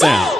Mobile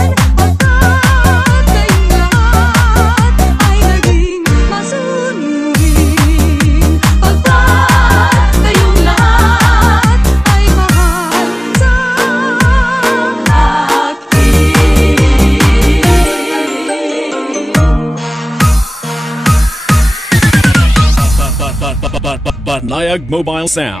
Banayag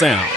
Banayag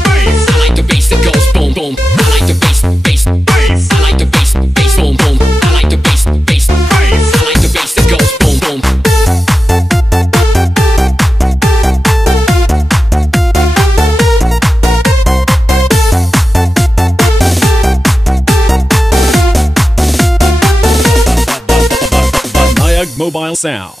Mobile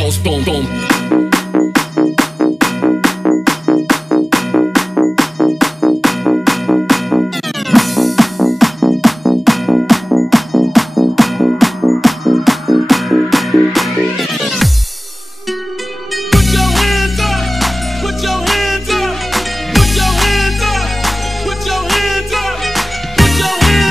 Jones, boom, boom.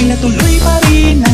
Tuloy na tuloy pa rin